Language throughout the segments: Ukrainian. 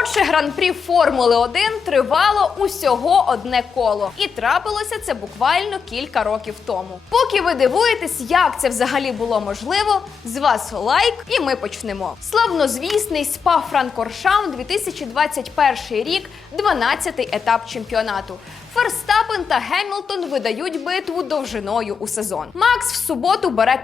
Коротше, гран-прі Формули 1 тривало усього одне коло, і трапилося це буквально кілька років тому. Поки ви дивуєтесь, як це взагалі було можливо, з вас лайк, і ми почнемо. Славнозвісний спа Франкоршам 2021 рік, 12-й етап чемпіонату. Ферстапен та Гемілтон видають битву довжиною у сезон. Макс в суботу бере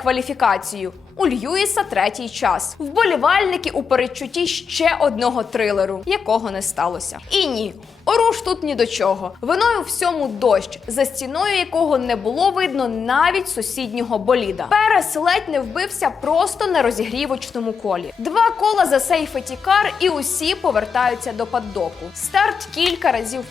кваліфікацію. У Льюіса третій час. Вболівальники у передчутті ще одного трилеру, якого не сталося. І ні, оруш тут ні до чого. Виною всьому дощ, за стіною якого не було видно навіть сусіднього боліда. Перес ледь не вбився просто на розігрівочному колі. Два кола за сейфеті кар, і усі повертаються до паддоку. Старт кілька разів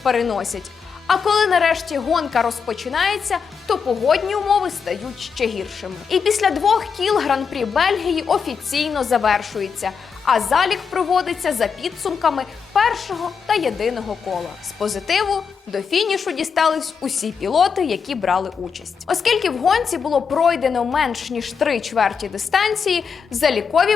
переносять. А коли нарешті гонка розпочинається, то погодні умови стають ще гіршими. І після двох кіл гран-прі Бельгії офіційно завершується. А залік проводиться за підсумками першого та єдиного кола. З позитиву до фінішу дістались усі пілоти, які брали участь. Оскільки в гонці було пройдено менш ніж три чверті дистанції, залікові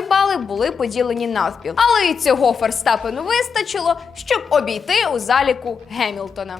бали були поділені навпіл. Але і цього Ферстапену вистачило, щоб обійти у заліку Гемілтона.